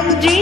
வாழும் ஜீவன்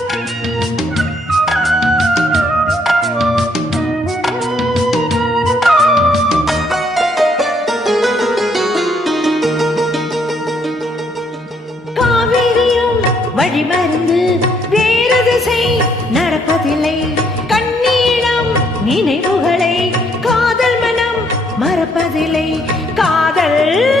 வழிமருந்து வேறு திசை நடப்பதில்லை. கண்ணீளம் நினைவுகளை காதல் மனம் மறப்பதில்லை. காதல்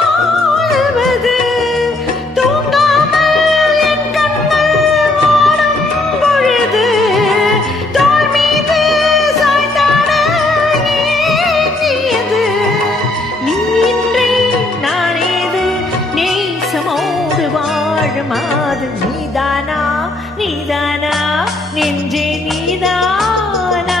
நேசமோடு வாழுமாது நீதானா? நீதானா? நெஞ்சே நீதானா?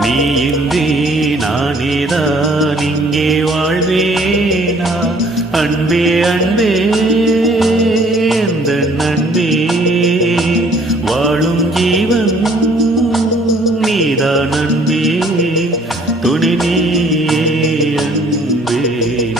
நீ இன்றி நானேதான் இங்கே வாழ்வேனா? அன்பே அன்பே எந்த நண்பே. வாழும் ஜீவன் நீதான் அன்பே. துணி நீயே அன்பே.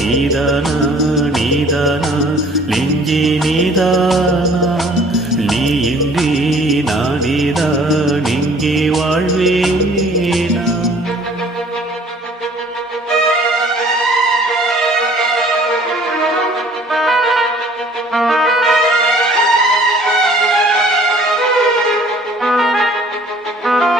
நீதானா நீதானா? நெஞ்சே நீதானா? நீ இன்றி நானேதான் இங்கே வாழ்வேனா?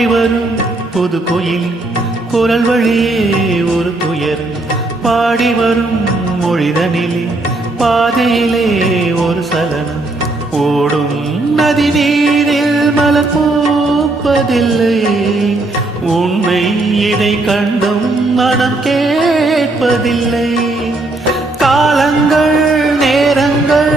ஓடி வரும் புது கோயில் குரல் வழியே ஒரு துயர். பாடி வரும் மொழிதனிலே பாதையிலே ஒரு சலனம். ஓடும் நதி நீரில் மலர் பூப்பதில்லை. உண்மை இதை கண்டும் மனம் கேட்பதில்லை.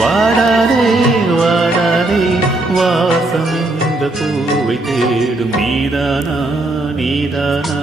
வாடாதே வாடாதே வாசம் இந்த பூவை தேடும். நீதானா நீதானா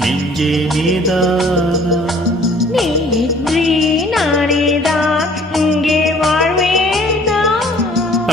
நெஞ்சே நீதானா?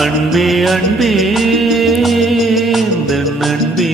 அன்பே அன்பே தன் அன்பே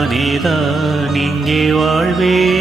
நானேதான் இங்கே வாழ்வேன்.